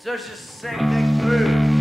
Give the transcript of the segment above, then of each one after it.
So just thing through.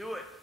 do it.